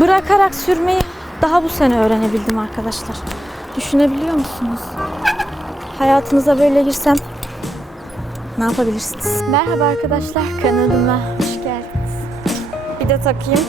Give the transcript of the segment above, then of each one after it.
bırakarak sürmeyi daha bu sene öğrenebildim arkadaşlar. Düşünebiliyor musunuz? Hayatınıza böyle girsem ne yapabilirsiniz? Merhaba arkadaşlar kanalıma hoş geldiniz. Bir de takayım.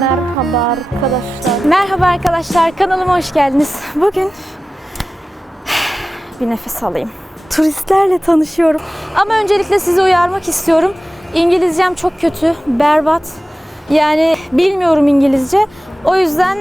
Merhaba arkadaşlar. Merhaba arkadaşlar kanalıma hoş geldiniz. Bugün bir nefes alayım. Turistlerle tanışıyorum. Ama öncelikle sizi uyarmak istiyorum. İngilizcem çok kötü, berbat. Yani bilmiyorum İngilizce. O yüzden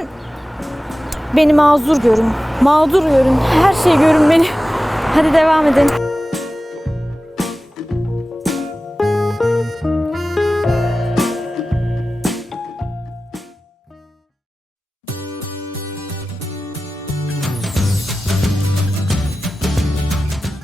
beni mazur görün. Mağdur görün. Her şey görün beni. Hadi devam edelim.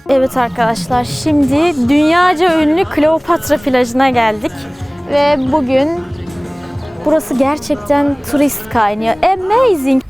Evet arkadaşlar şimdi dünyaca ünlü Kleopatra plajına geldik. Ve bugün burası gerçekten turist kaynıyor. Amazing.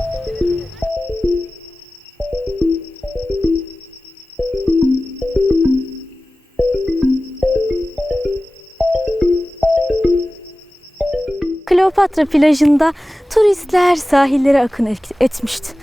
Kleopatra plajında turistler sahillere akın et- etmişti.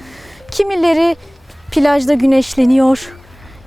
Kimileri plajda güneşleniyor,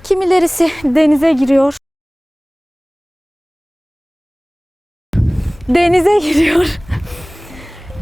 kimilerisi denize giriyor. Denize giriyor.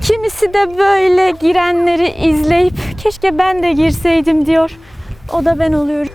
Kimisi de böyle girenleri izleyip keşke ben de girseydim diyor. O da ben oluyorum.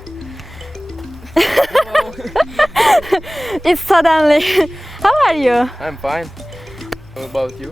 It's suddenly. How are you? I'm fine. How about you?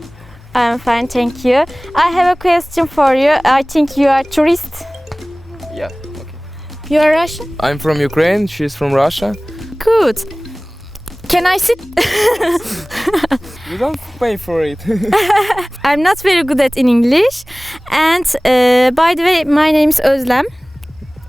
I'm fine, thank you. I have a question for you. I think you are tourist. Yeah, okay. You are Russian? I'm from Ukraine, she's from Russia. Good. Can I sit? You don't pay for it. I'm not very good at in English. And uh, by the way, my name is Özlem.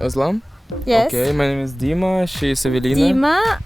Islam? Yes. Okay, my name is Dima, she's Evelina. Dima.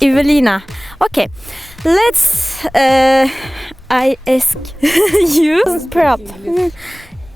Evelina. Okay. Let's. Uh, I ask you. Prop.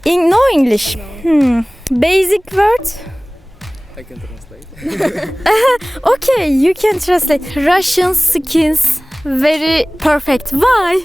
In no English. Hmm. Basic word. I can translate. Okay, you can translate. Russian skins very perfect. Why?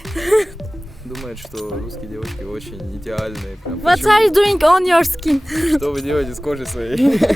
Думает, что русские девушки очень идеальные. Прям. What Почему? are you doing on your skin? Что вы делаете с кожей своей?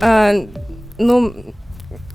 А, ну,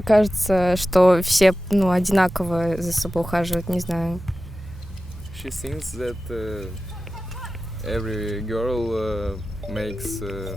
кажется, что все ну, одинаково за собой ухаживают, не знаю. She thinks that uh, every girl uh, makes uh,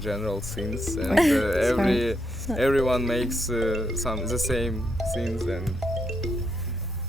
general things and uh, every everyone makes uh, some the same things and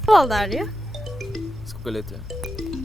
How old are you? сколько лет тебе?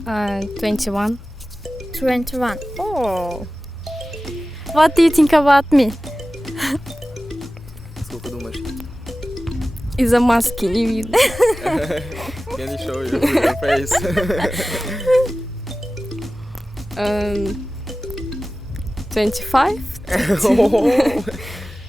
А, 21. 21. Oh. What do you think about me? Сколько думаешь? Из-за маски не видно. Can you show your, your face? Эм, 25?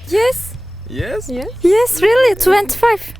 Yes. yes? Yes, Yes, really, 25.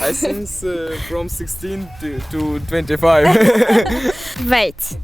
I since uh, from 16 to, to 25. Wait.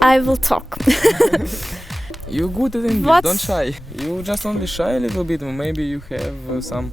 I will talk. you good at English, What's- don't shy. You just only shy a little bit. Maybe you have uh, some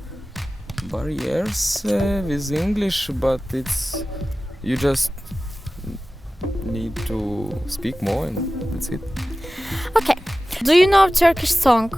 barriers uh, with English, but it's you just need to speak more and that's it. Do you know Turkish song?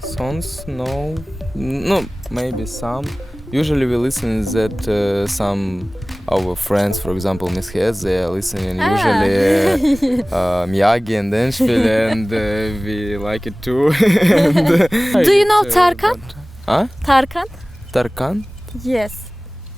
Songs, no, no, maybe some. Usually we listen that uh, some our friends, for example, Miss Hez, they are listening Ah. usually uh, Miyagi and Enspiel, and uh, we like it too. And, uh, Do you know uh, Tarkan? Huh? Tarkan? Tarkan? Yes.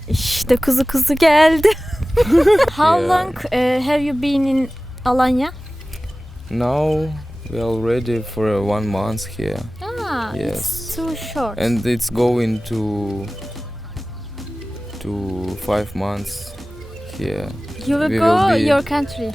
İşte kuzu kuzu geldi. How Yeah. long uh, have you been in Alanya? Now we are already for uh, one month here, Ah, Yes. it's too short. and it's going to to five months here. you will we go will your country.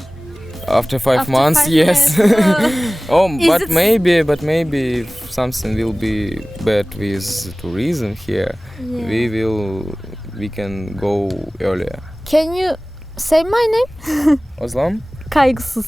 After five After months, five yes. oh, Is but maybe, but maybe if something will be bad with tourism here, Yeah. we will, we can go earlier. Can you say my name? Oslam, Kaygısız.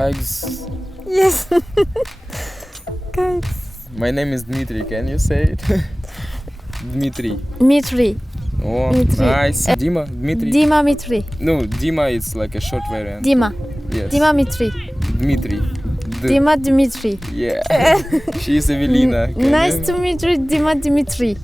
Kags, Yes. Kaygısız. my name is Dmitry. Can you say it? Dmitry. Mitri. Oh, Dmitry. nice. Eh, Dima, Dmitry. Dima Mitri. no, Dima is like a short variant. Dima. yes. Dima Mitri. Dmitry. D- Dima Dimitri. Yeah. She's Evelina. Can Nice you- to meet you, Dima Dimitri.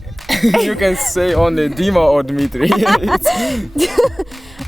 you can say only Dima or Dmitry.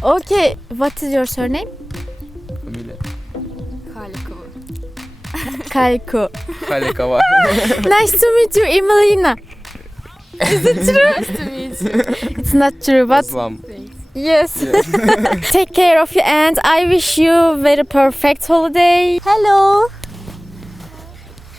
Okay, what is your surname? Kaiko. Khalikova. nice to meet you, Emelina. Is it true? Nice to meet you. It's not true, but Islam. yes. Yes. Take care of you and I wish you very perfect holiday. Hello.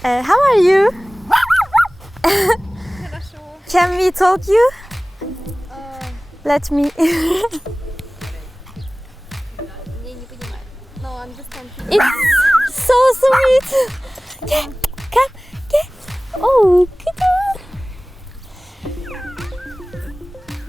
Uh, how are you? Can we talk you? Let me. It's so sweet. Get, come, get. Oh, good.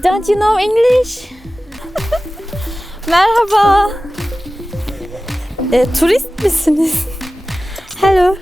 Don't you know English? Merhaba. E, turist misiniz? Hello.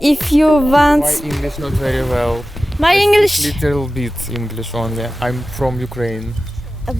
If you want My English not very well. my English, Little bit English only. I'm from Ukraine.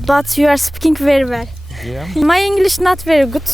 but you are speaking very well. Yeah. My English not very good.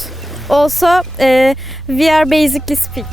Also, uh, we are basically speak.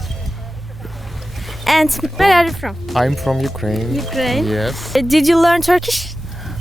And where are you from? I'm from Ukraine. Ukraine. Yes. Uh, Did you learn Turkish?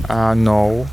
Uh, no.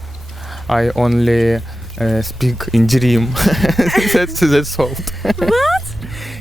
I only uh, speak in dream. that's that's all. What?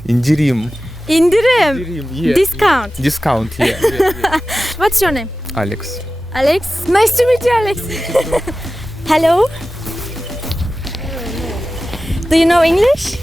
In dream. İndirim. Dream. Yeah. Discount. Discount. Yeah. yeah, yeah. What's your name? Alex. Alex. Nice to meet you, Alex. Hello. Do you know English?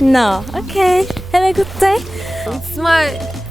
No. Okay. Have a good day. It's my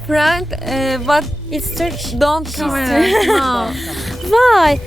friend, uh, but It's Turkish. don't come here. No. Why?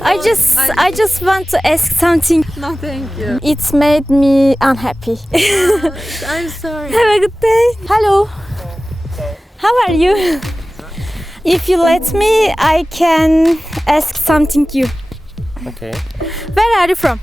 I just I just want to ask something. No, thank you. It's made me unhappy. I'm sorry. Have a good day. Hello. How are you? If you let me, I can ask something you. Okay. Where are you from?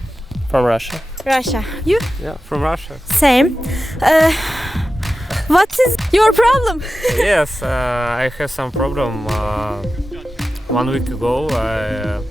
From Russia. Russia. You? Yeah, from Russia. Same. Uh, what is your problem? yes, uh, I have some problem. Uh, one week ago, I uh,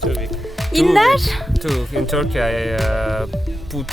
two week. In Two there? Two in Turkey, I uh, put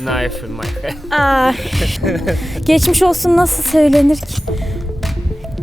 knife in my head. Aa, geçmiş olsun nasıl söylenir ki?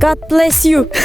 God bless you.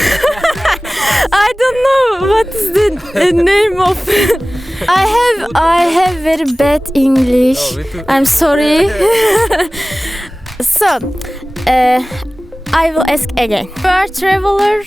I don't know what is the name of. I have I have very bad English. Oh, I'm sorry. so, uh, I will ask again. You are traveler.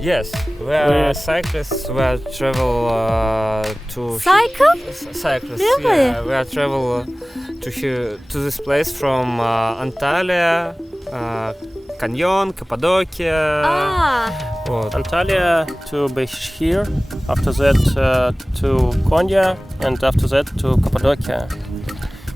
Yes, we are cyclists. We are travel uh, to Cycle? C- cyclists. Really? Yeah, we are travel uh, to here to this place from uh, Antalya, uh, Canyon, Cappadocia. Ah, Вот. Antalya to base here, after that uh, to Konya, and after that to Cappadocia.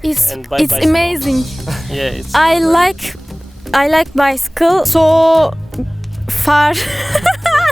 İt's And it's bicycle. amazing. Yeah, it's I like I like bicycle so far.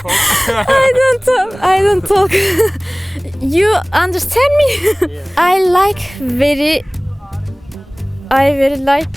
I don't talk. I don't talk. you understand me? I like very. I very like.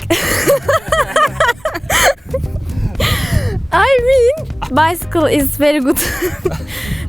I mean, bicycle is very good.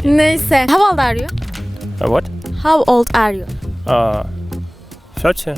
Neyse. How old are you? uh, what? How old are you? Uh, 30,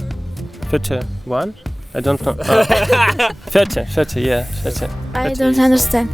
31. I don't know. Uh, 30, 30, yeah, 30. I That don't understand.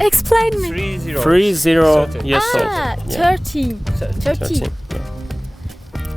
Explain me. Three zero. Three zero. Yes, Ah, Yeah. 13. 30. 30.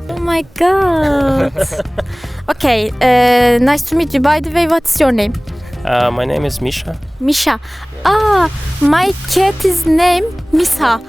Oh my god. okay, uh, nice to meet you. By the way, what's your name? Uh, my name is Misha. Misha. Ah, my cat is name Misa.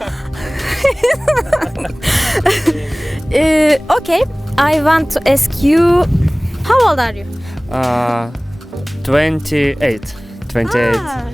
uh, okay, I want to ask you, how old are you? Uh, 28. 28. Ah,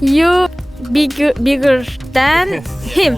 you bigger bigger than him.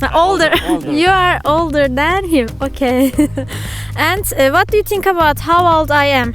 Uh, Older. you are older than him. Okay. and uh, what do you think about how old I am?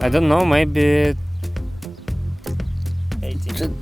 I don't know, maybe 18.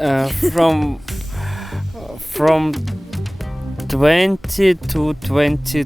uh, from from 20 to 22.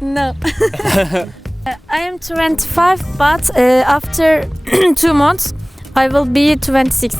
No. Uh, I am 25, but uh, after two months, I will be 26.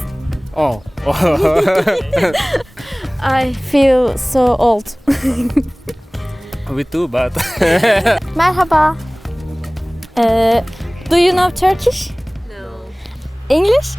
Oh. I feel so old. We too, but Merhaba. Uh, do you know Turkish? No. English?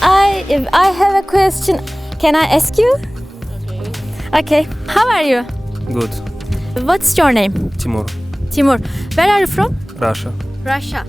I I have a question. Can I ask you? Okay. How are you? Good. What's your name? Тимур. Timur. Where are you from? Раша. Russia.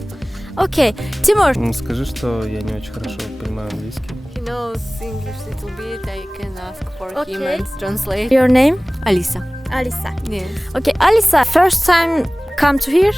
Okay. Timur. М, Скажи, что я не очень хорошо понимаю английский. He knows English little bit. I can ask for him Okay. and translate. Your name? Alisa. Alisa. Yes. Okay. Alisa. First time come to here?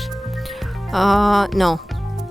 Uh, no,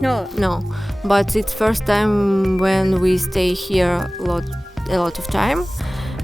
No. no. But it's first time when we stay here a lot, a lot of time,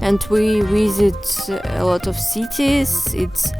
and we visit a lot of cities. It's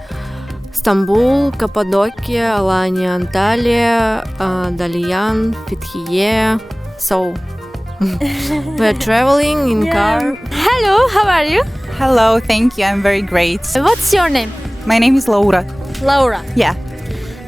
Istanbul, Cappadocia, Alanya, Antalya, uh, Dalian, Fethiye. So we're traveling in car. Hello. How are you? Hello, thank you. I'm very great. What's your name? My name is Laura. Laura. Yeah,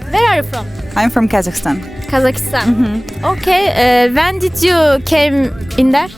Where are you from? I'm from Kazakhstan. Kazakhstan. Okay. Uh, when did you came in there?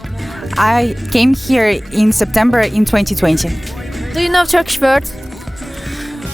I came here in September in 2020. Do you know Turkish word?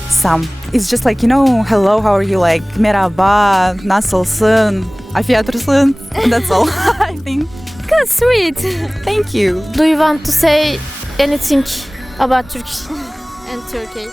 Some. It's just like, you know, hello, how are you? Like, merhaba, nasılsın, afiyet olsun. That's all, I think. Good, sweet. Thank you. Do you want to say anything about Turkish and Turkey?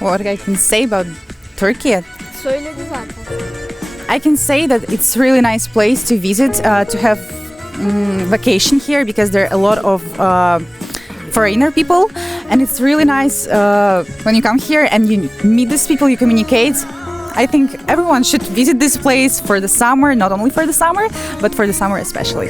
What I can say about Turkey? Söyledi zaten. I can say that it's really nice place to visit, uh, to have mm, vacation here because there are a lot of uh, foreigner people, and it's really nice uh, when you come here and you meet these people, you communicate. I think everyone should visit this place for the summer, not only for the summer, but for the summer especially.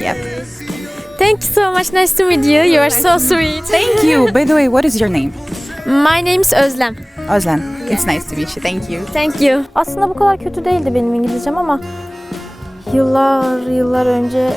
Yeah. Thank you so much. Nice to meet you. You are so sweet. Thank you. By the way, what is your name? My name's Özlem. Ozan. It's nice to meet you. Thank you. Thank you. Aslında bu kadar kötü değildi benim İngilizcem ama yıllar yıllar önce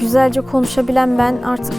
güzelce konuşabilen ben artık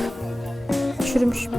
çürümüşüm.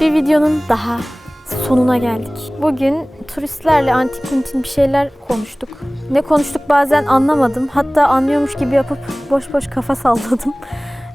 Bir videonun daha sonuna geldik. Bugün turistlerle antik kuntin bir şeyler konuştuk. Ne konuştuk bazen anlamadım. Hatta anlıyormuş gibi yapıp boş boş kafa salladım.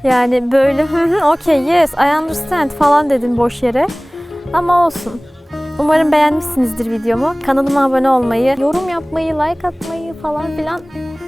Yani böyle okay yes I understand falan dedim boş yere. Ama olsun. Umarım beğenmişsinizdir videomu. Kanalıma abone olmayı, yorum yapmayı, like atmayı falan filan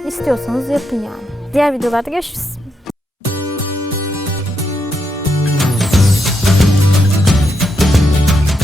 istiyorsanız yapın yani. Diğer videolarda görüşürüz.